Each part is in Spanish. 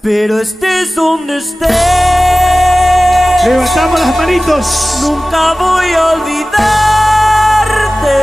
Pero estés donde estés, Levantamos las manitos. nunca voy a olvidarte.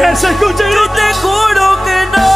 Que se escuche Yo te juro que no.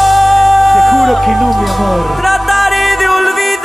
Te juro que no, mi amor. Trataré de olvidarte.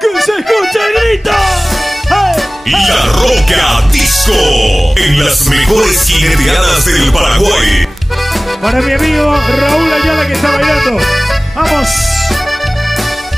Que se escuche el grito. ¡Hey! La Roca Disco en las mejores jineteadas del Paraguay. Para mi amigo Raúl Ayala que está bailando. Vamos.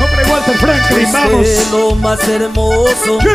Hombre Walter Franklin, Fuiste vamos. lo más hermoso Sí.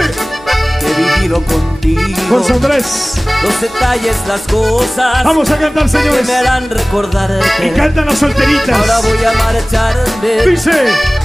que he vivido contigo. José Andrés. Los detalles, las cosas Vamos a cantar, que señores. me harán recordarte. Y cantan las solteritas. Ahora voy a marcharme, Dice.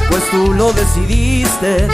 pues tú lo decidiste.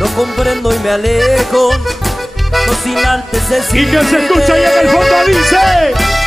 Lo comprendo y me alejo, no sin antes Y decirte. que se escucha ahí en el fondo. Dice.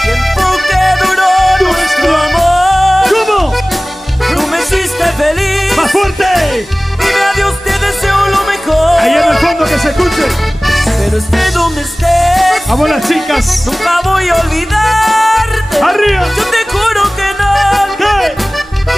Voy a olvidarte. Arriba. Yo te juro que no. ¿Qué?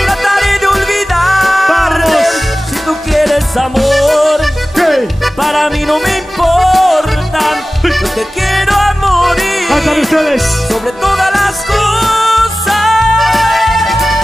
Trataré de olvidarte. Vamos. Si tú quieres amor, ¿Qué? para mí no me importa. Yo te quiero a morir. Cantan ustedes. Sobre todas las cosas.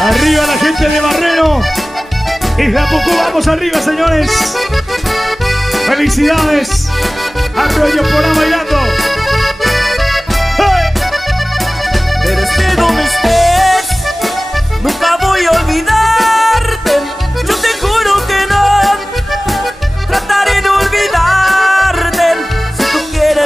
Arriba la gente de Barrero. Isla Pucú, vamos arriba, señores. Felicidades. Arroyo por bailando.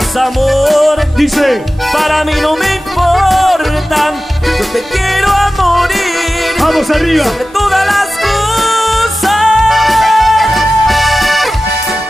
Tú quieres amor, Dice, para mí no me importa. Yo te quiero a morir. vamos arriba. De todas las cosas.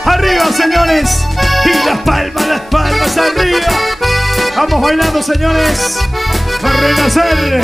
Arriba, señores. Y las palmas, las palmas arriba. Vamos bailando, señores. A renacer.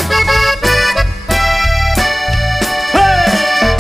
¡Hey!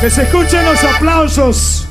Que se escuchen los aplausos.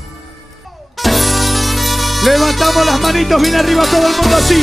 Levantamos las manitos bien arriba todo el mundo así.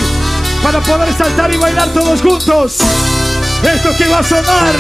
Para poder saltar y bailar todos juntos. Esto que va a sonar.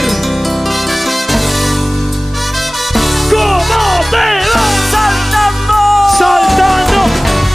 ¿Cómo te va? Saltando. saltando,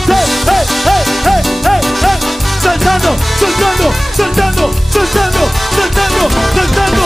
¡Hey, hey, hey, hey, hey, hey! saltando, saltando, saltando, saltando, saltando, saltando,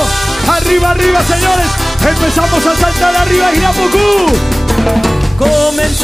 arriba, arriba, señores, empezamos a saltar arriba, Irapucú,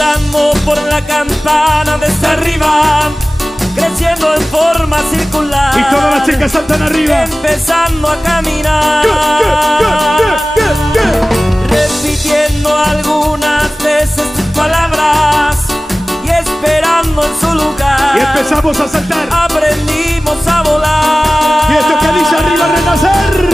Comenzando por la campana desde arriba, creciendo en forma circular. y todas las chicas saltan arriba. Empezando a ¿Qué, caminar, qué, qué, qué, qué, repitiendo algunas veces tus palabras y esperando en su lugar. Y empezamos a saltar, Aprendimos a volar. y esto que dice arriba, renacer.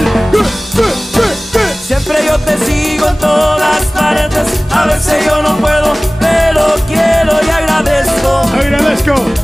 Siempre yo te sigo en todas partes. A veces yo no puedo,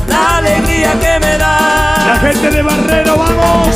la alegría que me la da. gente de Barrero, vamos,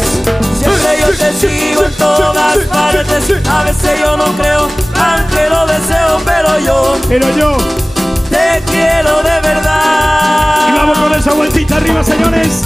Siempre yo te sigo en todas partes. A veces yo no creo, aunque lo deseo, pero yo pero yo, te quiero de Y verdad. vamos con esa vueltita arriba, señores.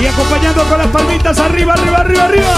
Y acompañando con las palmitas arriba, arriba, arriba, arriba.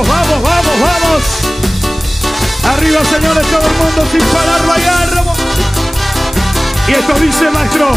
Vamos, vamos, vamos, vamos. Arriba, señores, todo el mundo sin parar bailar. Y esto dice, maestro.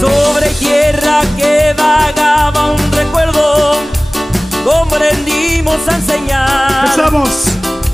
Sobre tierra que vagaba un recuerdo, comprendimos a enseñar Empezamos.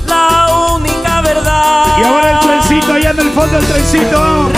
la única verdad. Y ahora el trencito, allá en el fondo el trencito.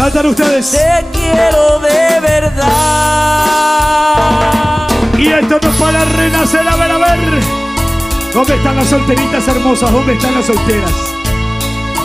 Saltan ustedes. te quiero de verdad. Y esto no es para renacer, a ver, a ver. ¿Dónde están las solteritas hermosas? ¿Dónde están las solteras?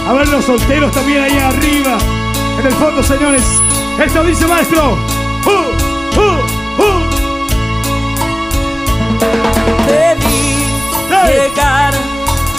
A ver los solteros también ahí arriba. En el fondo, señores. Esto dice maestro. ¡Uh! ¡Uh! ¡Uh! Te vi ¡Hey! llegar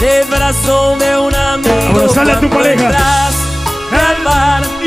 de brazo de un amigo Abrazale a tu pareja.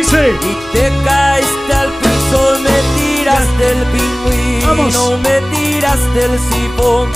Dice. y te caíste al piso, me tiraste el pingüino, Vamos. me tiraste el sifón,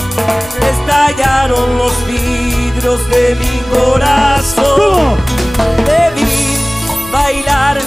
estallaron los vidrios de mi corazón. ¿Cómo? Te vi bailar,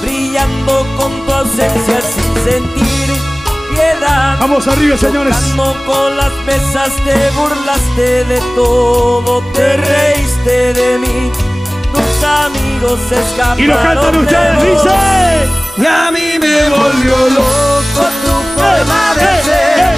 brillando con tu ausencia sin sentir piedad. Vamos arriba, señores. Con las mesas te burlaste de todo, te reíste de mí. Tus amigos se escaparon. Y lo cantan de ustedes. Dice. Y a mí me volvió loco tu forma de ¡Eh, ser. eh!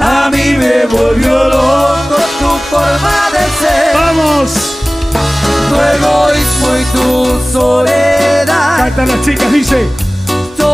A mí me volvió loco tu forma de ser. Vamos. Tu egoísmo y tu soledad. Cantan las chicas. Dice.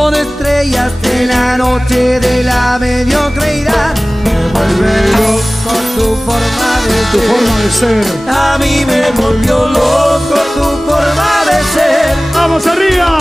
Son estrellas de la noche de la mediocridad. Me vuelve loco tu forma Tu de forma de ser. ser. A mí me volvió loco tu forma de ser. Vamos arriba.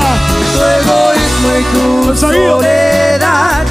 Tu egoísmo y tu soledad.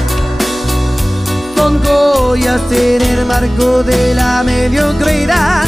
Son joyas en el marco de la mediocridad.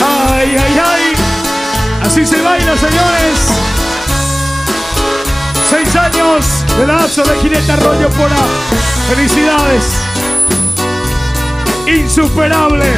Ay, ay, ay. Así se baila, señores. Seis años de lazo de Jinete Arroyo Pora. Felicidades. Insuperable.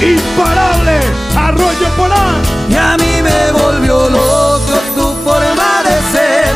Imparable. Arroyo Pora. Y a mí me volvió loco tu forma de ser.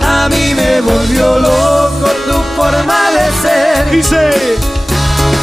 A mí me volvió loco tu forma de ser. Dice.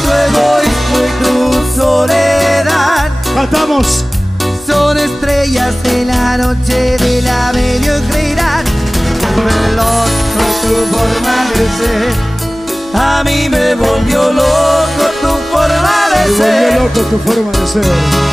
Tu egoísmo y tu soledad. Cantamos. Son estrellas en la noche de la mediocridad. Me loco tu forma de ser. A mí me volvió loco tu forma Me de volvió ser. loco tu forma de ser.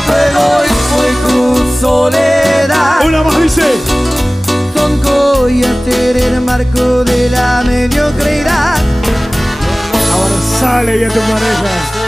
Tu egoísmo y tu soledad. Una más dice. En el marco de la mediocridad. Ahora sale ya tu pareja.